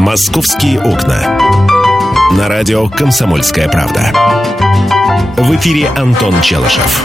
«Московские окна». На радио «Комсомольская правда». В эфире Антон Челышев.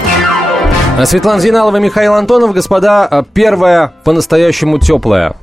Светлана Зиналова, Михаил Антонов. Господа, первое по-настоящему теплое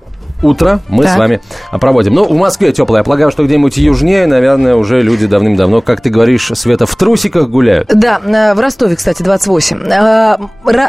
утро мы так. с вами проводим. Ну, в Москве теплое. Я полагаю, что где-нибудь южнее, наверное, уже люди давным-давно, как ты говоришь, Света, в трусиках гуляют. Да, э, в Ростове, кстати, 28. Э,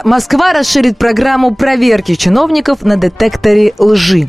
Москва расширит программу проверки чиновников на детекторе лжи.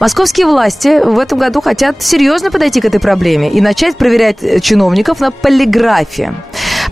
Московские власти в этом году хотят серьезно подойти к этой проблеме и начать проверять чиновников на полиграфе.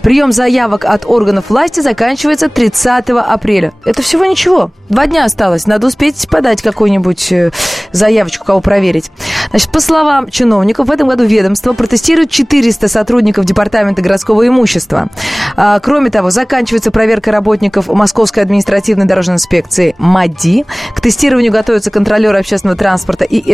Прием заявок от органов власти заканчивается 30 апреля. Это всего ничего. Два дня осталось. Надо успеть подать какую-нибудь э, заявочку, кого проверить. Значит, по словам чиновников, в этом году ведомство протестирует 400 сотрудников Департамента городского имущества. А, кроме того, заканчивается проверка работников Московской административной дорожной инспекции МАДИ. К тестированию готовятся контролеры общественного транспорта и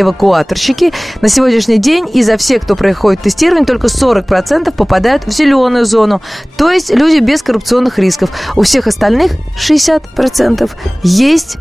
эвакуаторщики. На сегодняшний день изо всех, кто проходит тестирование, только 40% попадают в зеленую зону. То есть люди без коррупционных рисков. У всех остальных 60% есть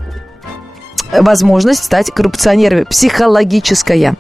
возможность стать коррупционерами. Психологическая.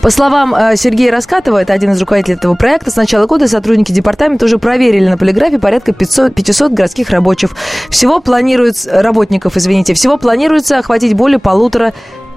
По словам э, Сергея Раскатова, это один из руководителей этого проекта, с начала года сотрудники департамента уже проверили на полиграфе порядка 500, 500 городских рабочих. Всего планируется, работников, извините, всего планируется охватить более полутора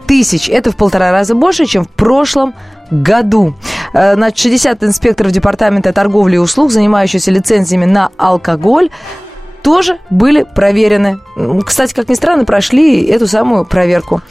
тысяч. Это в полтора раза больше, чем в прошлом году. Э, на 60 инспекторов Департамента торговли и услуг, занимающихся лицензиями на алкоголь, тоже были проверены. Кстати, как ни странно, прошли эту самую проверку.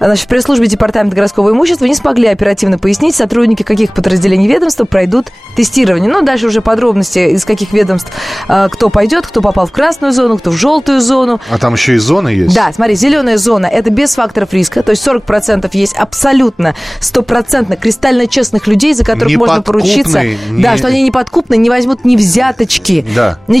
Значит, в пресс-службе Департамента городского имущества не смогли оперативно пояснить, сотрудники каких подразделений ведомства пройдут тестирование. Ну, дальше уже подробности, из каких ведомств а, кто пойдет, кто попал в красную зону, кто в желтую зону. А там еще и зоны есть? Да, смотри, зеленая зона – это без факторов риска, то есть 40% есть абсолютно, стопроцентно кристально честных людей, за которых можно поручиться. Не... Да, что они не подкупны, не возьмут ни взяточки, да. ни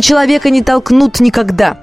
человека не толкнут никогда.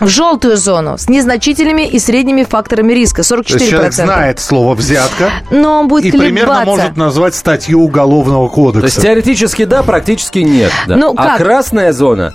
В желтую зону с незначительными и средними факторами риска 44%. То есть человек знает слово «взятка» Но он будет и колебаться. примерно может назвать статью Уголовного кодекса. То есть теоретически да, практически нет. Да. Ну, а как? красная зона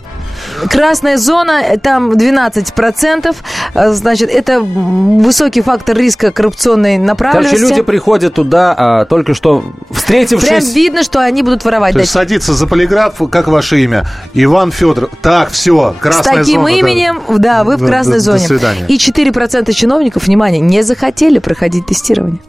Красная зона, там 12%. Э, значит, это высокий фактор риска коррупционной направленности. Короче, люди приходят туда, а, только что встретившись... Прям видно, что они будут воровать. То есть садиться за полиграф, как ваше имя? Иван Федоров. Так, все, красная зона. С таким зона, именем, да, вы в красной зоне. До свидания. И 4% чиновников, внимание, не захотели проходить тестирование.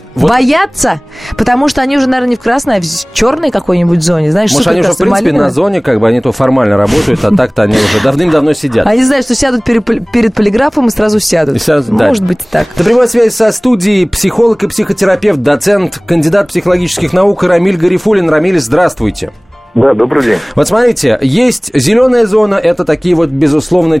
Вот. Боятся, потому что они уже, наверное, не в красной, а в черной какой-нибудь зоне. Знаешь, Может, они уже, в принципе, малиновая. на зоне, как бы они то формально работают, а так-то они уже давным-давно сидят. Они знают, что сядут перед полиграфом и сразу сядут. И сядут Может быть так. На прямой связи со студией психолог и психотерапевт, доцент, кандидат психологических наук Рамиль Гарифулин. Рамиль, здравствуйте. Да, добрый день. Вот смотрите, есть зеленая зона, это такие вот, безусловно,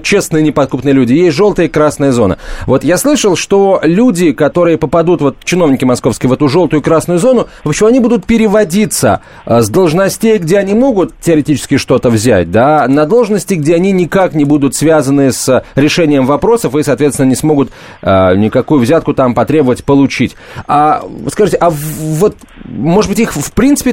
честные, неподкупные люди. Есть желтая и красная зона. Вот я слышал, что люди, которые попадут, вот чиновники московские, в эту желтую и красную зону, в общем, они будут переводиться э, с должностей, где они могут теоретически что-то взять, да, на должности, где они никак не будут связаны с решением вопросов и, соответственно, не смогут э, никакую взятку там потребовать, получить. А скажите, а вот, может быть, их в принципе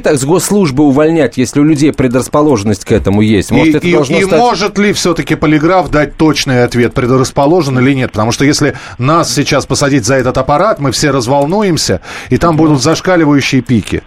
так с госслужбы увольнять, если у людей предрасположенность к этому есть. Может, и, это и, должно и стать... может ли все-таки полиграф дать точный ответ, предрасположен или нет? Потому что если нас сейчас посадить за этот аппарат, мы все разволнуемся, и там будут зашкаливающие пики.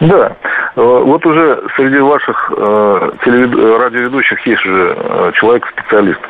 Да. Э, вот уже среди ваших э, телевед... радиоведущих есть уже э, человек-специалист.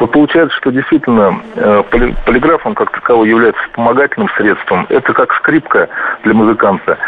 Вот получается, что действительно э, поли... полиграф, он как таковой является вспомогательным средством. Это как скрипка для музыканта.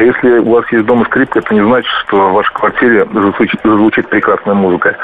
Если у вас есть дома скрипка, это не значит, что в вашей квартире зазвучит, зазвучит прекрасная музыка.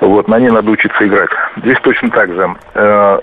Вот, на ней надо учиться играть. Здесь точно так же. Э,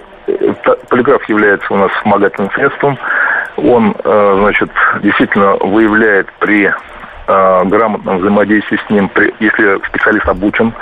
полиграф является у нас вспомогательным средством. Он, э, значит, действительно выявляет при э, грамотном взаимодействии с ним, если специалист обучен,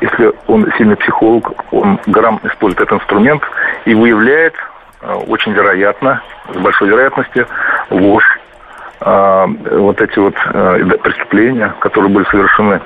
если он сильный психолог, он грамотно использует этот инструмент и выявляет очень вероятно, с большой вероятностью, ложь вот эти вот а, преступления, которые были совершены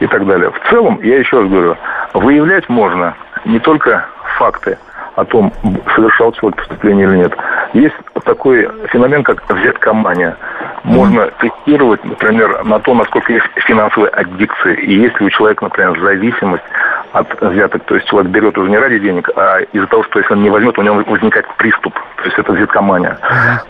и так далее. В целом, я еще раз говорю, выявлять можно не только факты о том, совершал человек преступление или нет. Есть такой феномен, как взяткомания. Можно тестировать, например, на то, насколько есть финансовая аддикция, и есть ли у человека, например, зависимость от взяток. То есть человек берет уже не ради денег, а из-за того, что если он не возьмет, у него возникает приступ. То есть это взяткомания. Uh-huh.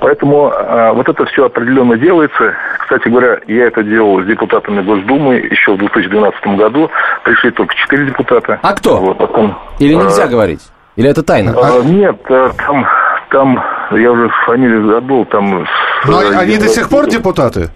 Поэтому а, вот это все определенно делается. Кстати говоря, я это делал с депутатами Госдумы еще в 2012 году. Пришли только четыре депутата. А кто? Вот, потом, Или нельзя а, говорить? Или это тайна? А, нет, а, там, там, я уже фамилию забыл, там... Но они, они до сих пор депутаты?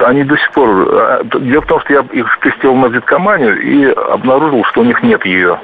Они до сих пор... А, дело в том, что я их тестировал на взяткоманию и обнаружил, что у них нет ее.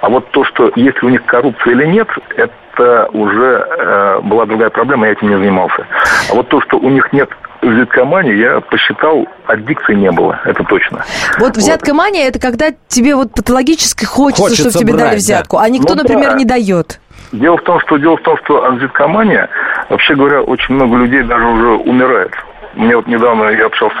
А вот то, что есть ли у них коррупция или нет, это уже э, была другая проблема, я этим не занимался. А вот то, что у них нет взяткомании, я посчитал, аддикции не было, это точно. Вот взяткомания, вот. это когда тебе вот патологически хочется, хочется чтобы тебе брать, дали взятку, да. а никто, ну, например, да. не дает. Дело в том, что дело в том, что взяткомания, вообще говоря, очень много людей даже уже умирает. Мне вот недавно я общался с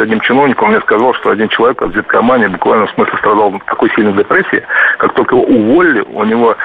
одним чиновником, он мне сказал, что один человек от взяткомании буквально в смысле страдал такой сильной депрессией, как только его уволили, у него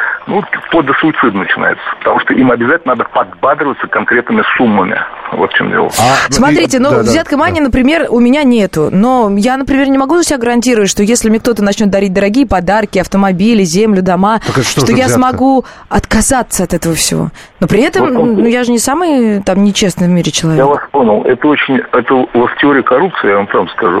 ну, вплоть до суицида начинается. Потому что им обязательно надо подбадриваться конкретными суммами. Вот в чем дело. А, Смотрите, ну, да, взятка да, мани, да. например, у меня нету. Но я, например, не могу себя гарантировать, что если мне кто-то начнет дарить дорогие подарки, автомобили, землю, дома, что, что я взятка? смогу отказаться от этого всего. Но при этом, вот, ну, я же не самый там нечестный в мире человек. Я вас понял. Это очень, это у вас теория коррупции, я вам прям скажу,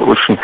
очень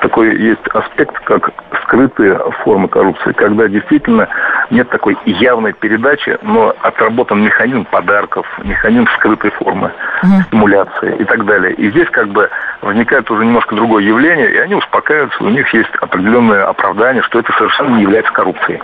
такой есть аспект, как скрытые формы коррупции, когда действительно нет такой явной передачи, но отработан механизм подарков, механизм скрытой формы, uh-huh. стимуляции и так далее. И здесь как бы возникает уже немножко другое явление, и они успокаиваются, у них есть определенное оправдание, что это совершенно не является коррупцией.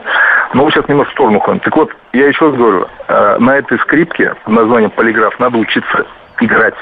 Но мы сейчас немножко в сторону ходим. Так вот, я еще раз говорю, э, на этой скрипке под названием полиграф надо учиться играть.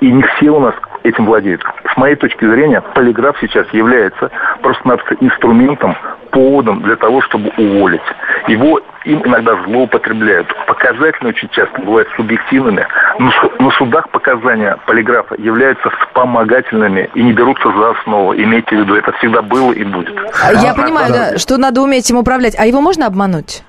И не все у нас этим владеют. С моей точки зрения, полиграф сейчас является просто-напросто инструментом, поводом для того, чтобы уволить. Его им иногда злоупотребляют. Показатели очень часто бывают субъективными. Но на судах показания полиграфа являются вспомогательными и не берутся за основу. Имейте в виду, это всегда было и будет. Я а, понимаю, да, что надо уметь им управлять. А его можно обмануть?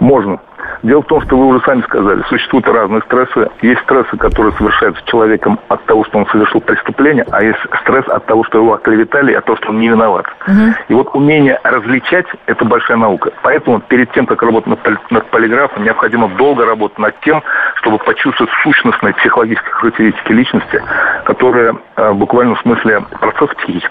Можно. Дело в том, что вы уже сами сказали, существуют разные стрессы. Есть стрессы, которые совершаются человеком от того, что он совершил преступление, а есть стресс от того, что его оклеветали, от того, что он не виноват. Угу. И вот умение различать – это большая наука. Поэтому перед тем, как работать над, над полиграфом, необходимо долго работать над тем, чтобы почувствовать сущностные психологические характеристики личности, которые э, в буквальном смысле процесс психический,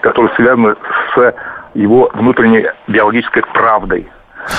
которые связаны с его внутренней биологической правдой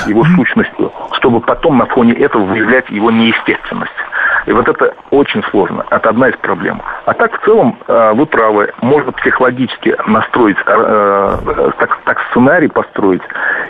его сущностью, чтобы потом на фоне этого выявлять его неестественность. И вот это очень сложно. Это одна из проблем. А так, в целом, э, вы правы. Можно психологически настроить, э, так, так сценарий построить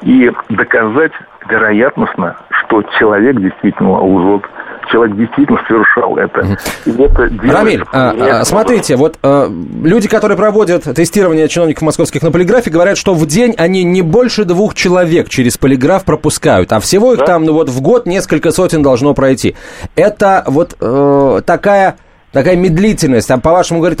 и доказать вероятностно, что человек действительно лжет человек действительно совершал это. это Рамиль, а, а, смотрите, вот а, люди, которые проводят тестирование чиновников московских на полиграфе, говорят, что в день они не больше двух человек через полиграф пропускают, а всего их да? там ну, вот в год несколько сотен должно пройти. Это вот э, такая такая медлительность, а по-вашему говорит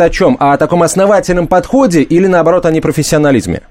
о чем? О таком основательном подходе или, наоборот, о непрофессионализме?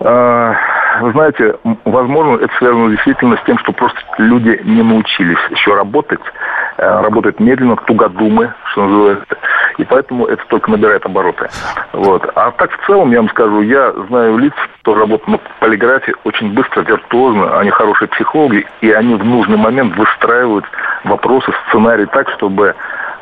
А, знаете, возможно, это связано действительно с тем, что просто люди не научились еще работать, э, работают медленно, тугодумы, что называется, и поэтому это только набирает обороты. Вот. А так в целом, я вам скажу, я знаю лиц, кто работает на полиграфе очень быстро, виртуозно, они хорошие психологи, и они в нужный момент выстраивают вопросы, сценарий так, чтобы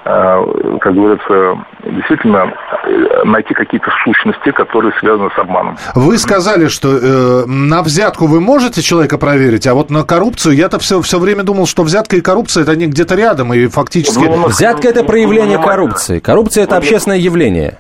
Э, как говорится, действительно э, найти какие-то сущности, которые связаны с обманом. Вы сказали, что э, на взятку вы можете человека проверить, а вот на коррупцию я-то все, все время думал, что взятка и коррупция это они где-то рядом, и фактически... Ну, взятка это проявление коррупции. Коррупция это общественное явление.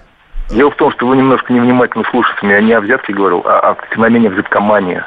Дело в том, что вы немножко невнимательно слушаете меня. Я не о взятке говорил, а о феномене взяткомании.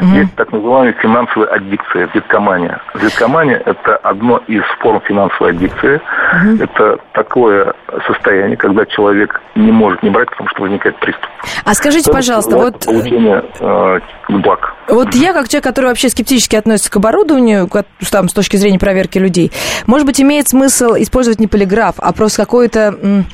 Угу. Есть так называемая финансовая аддикция, взяткомания. Взяткомания – это одно из форм финансовой аддикции. Угу. Это такое состояние, когда человек не может не брать, потому что возникает приступ. А скажите, это пожалуйста, вот... Получение э, благ. Вот я, как человек, который вообще скептически относится к оборудованию, там, с точки зрения проверки людей, может быть, имеет смысл использовать не полиграф, а просто какое-то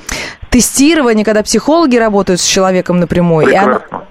тестирование, когда психологи работают с человеком напрямую. Прекрасно. И оно...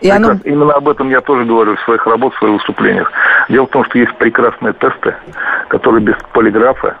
И оно... Именно об этом я тоже говорю в своих работах, в своих выступлениях. Дело в том, что есть прекрасные тесты, которые без полиграфа,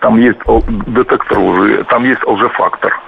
там есть детектор лжи, там есть лжефактор.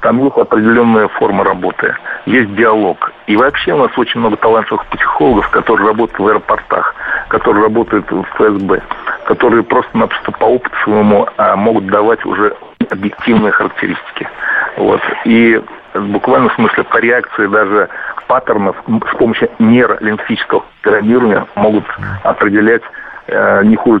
Там есть определенная форма работы, есть диалог. И вообще у нас очень много талантливых психологов, которые работают в аэропортах, которые работают в ФСБ, которые просто-напросто по опыту своему а, могут давать уже объективные характеристики. Вот. И в смысле по реакции даже паттернов с помощью нейролингвистического программирования могут определять э, не хуже,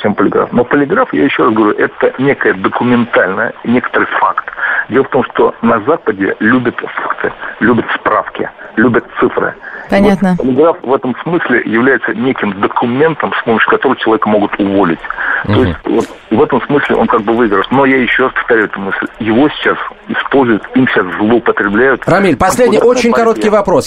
чем полиграф. Но полиграф, я еще раз говорю, это некое документальное, некоторый факт. Дело в том, что на Западе любят факты, любят справки, любят цифры. Понятно. Вот полиграф в этом смысле является неким документом, с помощью которого человека могут уволить. То есть вот, в этом смысле он как бы выигрыш. Но я еще раз повторяю эту мысль. Его сейчас используют, им сейчас злоупотребляют. Рамиль, последний очень короткий вопрос.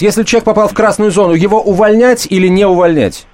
Если человек попал в красную зону, его увольнять или не увольнять?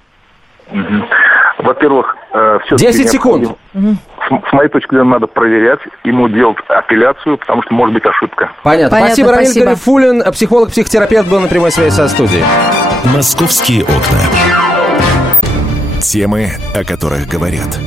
Мгм. Во-первых, все 10 секунд. С, с моей точки зрения, надо проверять, ему делать апелляцию, потому что может быть ошибка. Понятно. Понятно, спасибо, Рамиль спасибо. Гарифулин, психолог-психотерапевт, был на прямой связи со студией. «Московские окна». Темы, о которых говорят.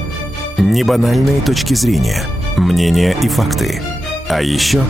Небанальные точки зрения, мнения и факты. А еще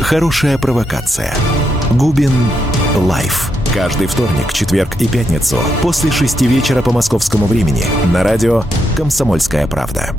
хорошая провокация. Губин Live. Каждый вторник, четверг и пятницу после шести вечера по московскому времени на радио «Комсомольская правда».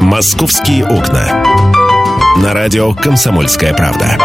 «Московские окна». На радио «Комсомольская правда».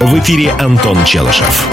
В эфире Антон Челышев.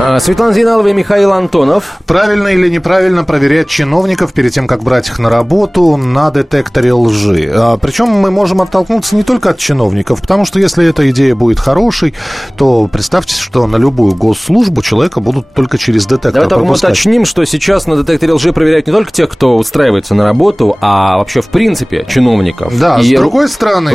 А, Светлана Зиналова и Михаил Антонов. Правильно или неправильно проверять чиновников перед тем, как брать их на работу на детекторе лжи. А, причем мы можем оттолкнуться не только от чиновников, потому что если эта идея будет хорошей, то представьте, что на любую госслужбу человека будут только через детектор Давай только пропускать. уточним, что сейчас на детекторе лжи проверяют не только тех, кто устраивается на работу, а вообще в принципе чиновников. Да, с И другой стороны...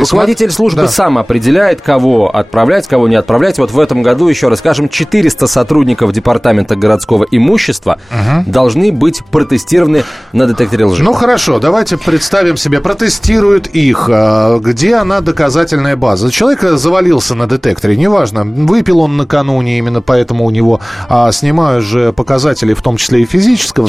Руководитель смо- службы да. сам определяет, кого отправлять, кого не отправлять. Вот в этом году, еще раз скажем, 400 сотрудников Департамента городского имущества должны быть протестированы на детекторе лжи. Ну хорошо, давайте представим себе, протестируют их. А, Где она доказательная база? Человек завалился на детекторе, неважно, выпил он накануне, именно поэтому у него а, снимают же показатели, в том числе и физического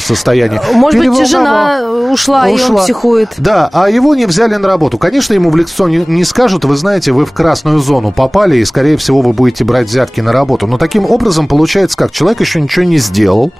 состояния. Может быть, жена ушла, и он психует. Да, а его не взяли на работу. Конечно, ему в лицо не, не скажут, вы знаете, вы в красную зону попали, и, скорее всего, вы будете брать взятки на работу. Но таким образом получается как? Человек еще ничего не сделал,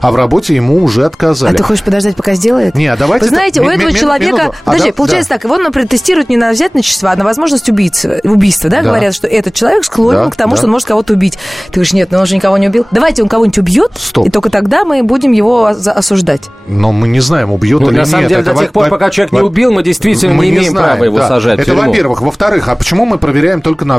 а в работе ему уже отказали. А ты хочешь подождать, пока сделает? Не, а давайте... Вы знаете, ми- у этого человека... минуту. А Подожди, получается да. так, его например, тестируют не на взятничество, а на возможность убийства, убийства, да? Да. Говорят, что этот человек склонен Да, к тому, да. что он может кого-то убить. Ты говоришь, нет, но он же никого не убил. Давайте он кого-нибудь убьет, Стоп. и только тогда мы будем его осуждать. Но мы не знаем, убьет Ну, или на самом нет. деле, Это до тех пор, пока человек не убил, мы действительно мы не имеем знаем, права его да. сажать Это во-первых. Во-вторых, а почему мы проверяем только на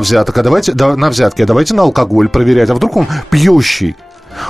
взяток? А давайте да, на взятки, а давайте на алкоголь проверять. А вдруг он пьющий? вещи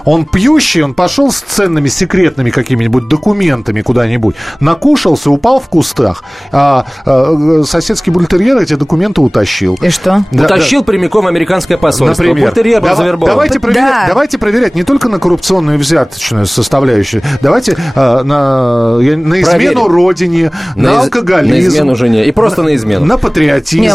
он пьющий, он пошел с ценными секретными какими-нибудь документами куда-нибудь, накушался, упал в кустах, а, а, соседский бультерьер эти документы утащил. И что? Да, Утащил прямиком американское посольство. Например. Бультерьер был завербован. давайте, проверять, Да. давайте проверять не только на коррупционную взяточную составляющую. Давайте а, на, я- на измену Проверим. родине, на, из- алкоголизм. На измену жене. И просто на измену. На патриотизм. Не,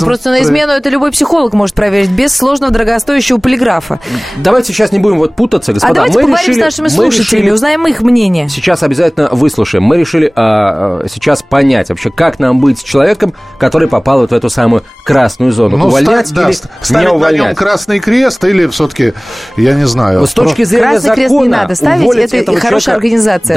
просто на измену это любой психолог может проверить, без сложного дорогостоящего полиграфа. Давайте сейчас не будем вот путаться, господа. а давайте мы поговорим решили, с нашими слушателями, решили- узнаем их мнение. Сейчас обязательно выслушаем. Мы решили а, а, сейчас понять вообще, как нам быть с человеком, который попал вот в эту самую красную зону. Ну, увольнять ста- да, или ст- не ставить на нем увольнять? красный крест или все-таки, я не знаю. С точки зрения Красный крест не закона надо ставить, это этого хорошая человека организация.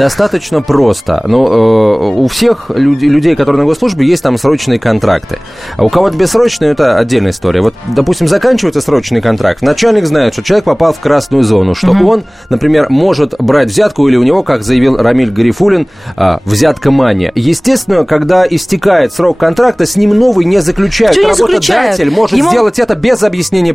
Достаточно просто. Ну, э, у всех люд- людей, которые на госслужбе, есть там срочные контракты. А у кого-то бессрочные, это отдельная история. Вот, допустим, заканчивается срочный контракт. Начальник знает, что человек попал в красную зону, что он, например, может брать взятку, или у него, как заявил Рамиль Гарифулин, а, взятка мания. Естественно, когда истекает срок контракта, с ним новый не заключают. Почему не Работодатель заключают? может Ему- сделать это без объяснения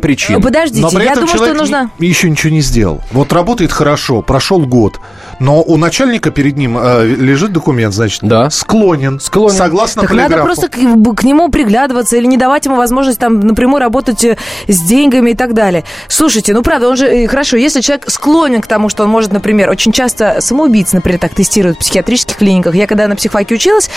причин. Подождите, Но при я этом думаю, что нужно... не- еще ничего не сделал. Вот работает хорошо, прошел год, но у начальника перед ним э, лежит документ, значит, Да. склонен, Склонен. согласно Так надо полиграфу. просто к, к нему приглядываться или не давать ему возможность там напрямую работать э, с деньгами и так далее. Слушайте, ну правда, он же, э, хорошо, если человек склонен склонен к тому, что он может, например, очень часто самоубийц, например, так тестируют в психиатрических клиниках. Я когда на психфаке училась,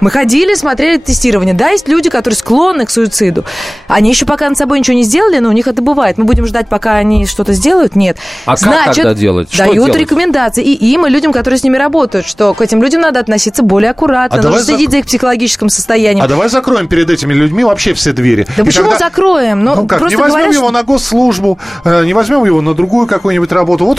мы ходили, смотрели тестирование. Да, есть люди, которые склонны к суициду. Они еще пока над собой ничего не сделали, но у них это бывает. Мы будем ждать, пока они что-то сделают? Нет. А Значит, как тогда делать? Что дают делать? рекомендации и им, и людям, которые с ними работают, что к этим людям надо относиться более аккуратно, А нужно давай следить зак- за их психологическим состоянием. А давай закроем перед этими людьми вообще все двери. Да И почему тогда- закроем? Ну, Ну как, не возьмем говорят, его что- на госслужбу, э, не возьмем его на другую какую-нибудь работу. Вот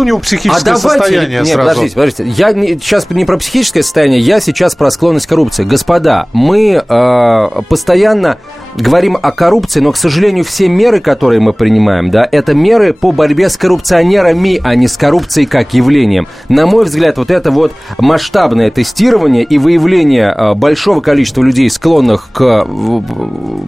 у него А психическое давайте, состояние нет, сразу. подождите, подождите. Я не- сейчас не про психическое состояние, я сейчас про склонность к коррупции. Господа, мы э, постоянно говорим о коррупции, но, к сожалению, все меры, которые мы принимаем, да, это меры по борьбе с коррупционерами, а не с коррупцией как явлением. На мой взгляд, вот это вот масштабное тестирование и выявление э, большого количества людей, склонных к э,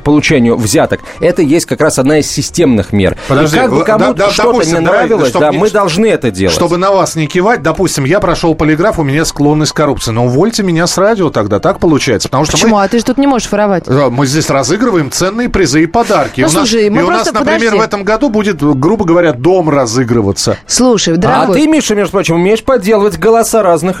получению взяток, это есть как раз одна из системных мер. Подожди, и как бы кому-то да- что-то допустим, не давай, нравилось, чтоб да, не- мы должны это делать. Чтобы на вас не кивать, допустим, я прошел полиграф, у меня склонность к коррупции. Но увольте меня с радио тогда, так получается. Потому что Почему? мы, А ты же тут не можешь воровать. Мы здесь разыгрываем ценные призы и подарки. Ну, И у нас, слушай, мы и у нас, просто- например, подожди. в этом году будет, грубо говоря, дом разыгрываться. Слушай, А дорогой, ты, Миша, между прочим, умеешь подделывать голоса разных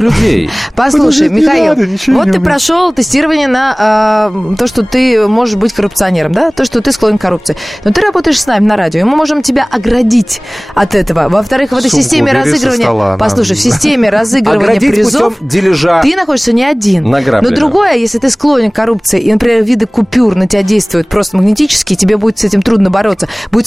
людей. Послушай, Михаил, вот ты прошел тестирование на а, то, что ты можешь быть коррупционером, да? То, что ты склонен к коррупции. Но ты работаешь с нами на радио, и мы можем тебя оградить от этого. Во-вторых, в этой системе разыгрывания... Послушай, в системе разыгрывания призов... дележа. Ты находишься не один. Но другое, если ты склонен к коррупции, и, например, виды купюр на тебя действуют просто магнетически, тебе будет с этим трудно бороться. Будет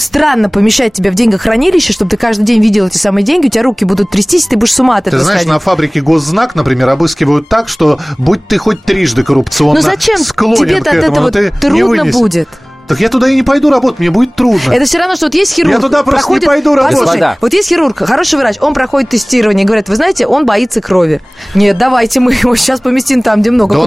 странно помещать тебя в деньгохранилище, чтобы ты каждый день видел эти самые деньги, у тебя руки будут трястись, и ты будешь с ума от Ты этого знаешь, сходить. на фабрике Госзнак, например, обыскивают так, что будь ты хоть трижды коррупционно Ну зачем тебе от этого ты трудно будет? Так я туда и не пойду работать, мне будет трудно. Это все равно, что вот есть хирург. Я туда просто не проходит- пойду работать. Послушай, вот есть хирург, хороший врач, он проходит тестирование, говорят, вы знаете, он боится крови. Нет, давайте мы его сейчас поместим там, где много Да он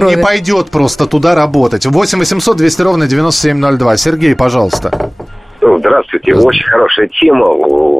крови. не пойдет просто туда работать. 8 800 200 ровно 9702. Сергей, пожалуйста. Ну, Здравствуйте. Очень хорошая тема.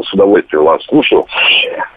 С удовольствием вас слушаю.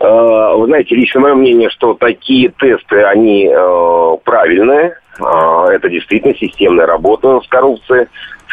Э, Вы знаете, лично мое мнение, что такие тесты, они э, правильные. Э, Это действительно системная работа с коррупцией.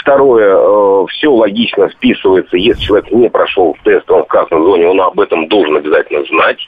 Второе, все логично списывается. Если человек не прошел тест, он в красной зоне, он об этом должен обязательно знать.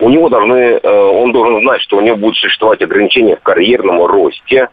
У него должны, э, он должен знать, что у него будет существовать ограничения в карьерном росте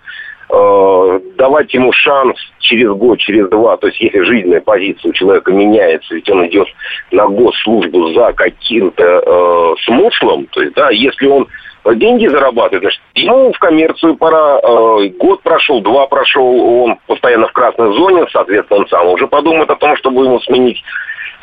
э, давать ему шанс через год, через два, то есть если жизненная позиция у человека меняется, ведь он идет на госслужбу за каким-то э, смыслом, то есть, да, если он деньги зарабатывает, значит, ему в коммерцию пора, э, год прошел, два прошел, он постоянно в красной зоне, соответственно, он сам уже подумает о том, чтобы ему сменить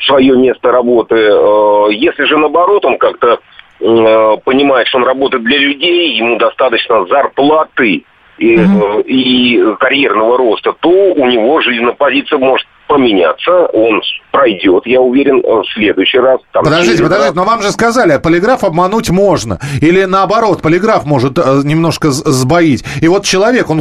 свое место работы. Э, Если же наоборот, он как-то э, понимает, что он работает для людей, ему достаточно зарплаты и, э, и карьерного роста, то у него жизненная позиция может поменяться, он пройдет, я уверен, э, в следующий раз. Там, Подождите, через подождите, но вам же сказали, полиграф обмануть можно. Или наоборот, полиграф может э, немножко сбоить. И вот человек, он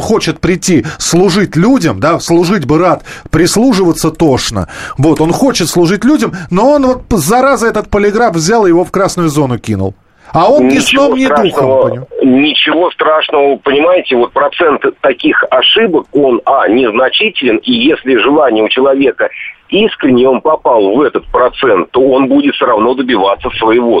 хочет прийти служить людям, да, служить бы рад, прислуживаться тошно. Вот, он хочет служить людям, но он вот, зараза, этот полиграф взял и его в красную зону кинул. А он ни сном, ни духом. ничего страшного, понимаете, вот процент таких ошибок, он, а, незначителен, и если желание у человека искренне он попал в этот процент, то он будет все равно добиваться своего.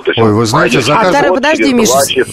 То есть Ой, вы знаете, пройдет заказ- А, через Тара, год, подожди, Миша,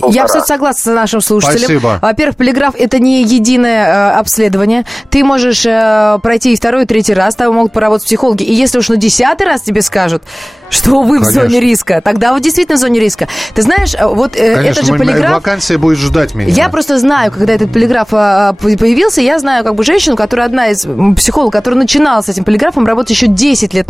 я все согласна с нашим слушателем. Спасибо. Во-первых, полиграф – это не единое э, обследование. Ты можешь э, пройти и второй, и третий раз, там могут поработать психологи. И если уж на десятый раз тебе скажут, что вы в Конечно. зоне риска, тогда вы действительно в зоне риска. Ты знаешь, э, вот э, Конечно, это же полиграф... вакансия будет ждать меня. Я просто знаю, когда этот полиграф а, п- появился, я знаю как бы женщину, которая одна из психологов, которая начинала с этим полиграфом работать еще 10 лет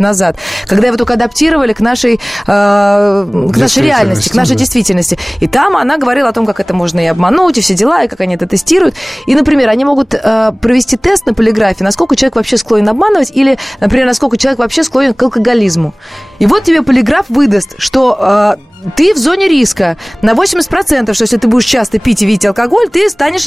назад, когда его только адаптировали к нашей, э, к нашей реальности, к нашей да. действительности. И там она говорила о том, как это можно и обмануть, и все дела, и как они это тестируют. И, например, они могут провести тест на полиграфе, насколько человек вообще склонен обманывать, или, например, насколько человек вообще склонен к алкоголизму. И вот тебе полиграф выдаст, что э, ты в зоне риска на 80%, что если ты будешь часто пить и видеть алкоголь, ты станешь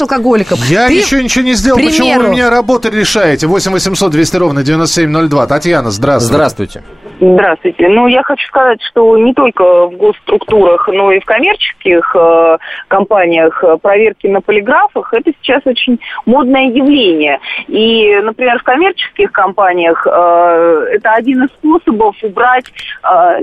алкоголиком. Я Ты, еще ничего не сделал. к Почему вы примеру, меня работу решаете? 8 800 200 ровно 9702. Татьяна, здравствуйте. Здравствуйте. Здравствуйте. Ну, я хочу сказать, что не только в госструктурах, но и в коммерческих э, компаниях э, проверки на полиграфах это сейчас очень модное явление. И, например, в коммерческих компаниях э, это один из способов убрать э,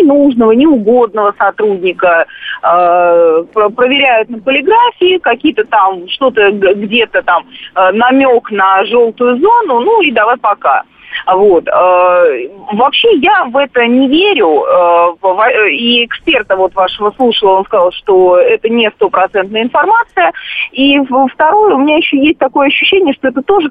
ненужного, неугодного сотрудника. Э, проверяют на полиграфии какие-то там, что-то где-то там э, намек на желтую зону, ну и давай пока. Вот. Э, вообще я в это не верю. Э, и эксперта вот вашего слушала, он сказал, что это не стопроцентная информация. И второе, у меня еще есть такое ощущение, что это тоже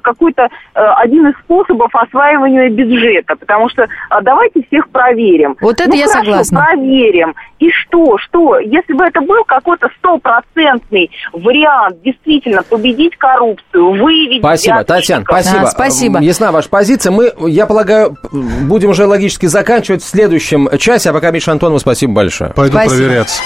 какой-то э, один из способов осваивания бюджета. Потому что давайте всех проверим. Вот это ну, я хорошо, согласна. проверим. И что? Что? Если бы это был какой-то стопроцентный вариант действительно победить коррупцию, выявить Спасибо, Татьяна, спасибо. Да, спасибо. Ясна ваша позиция. Мы, я полагаю, будем уже логически заканчивать в следующем часе. А пока, Миша Антонову, спасибо большое. Пойду Спасибо. проверяться.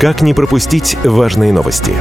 Как не пропустить важные новости?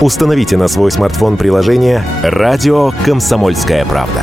Установите на свой смартфон приложение «Радио Комсомольская правда».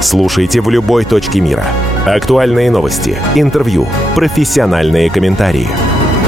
Слушайте в любой точке мира. Актуальные новости, интервью, профессиональные комментарии.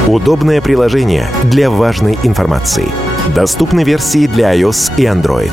Удобное приложение для важной информации. Доступны версии для iOS и Android.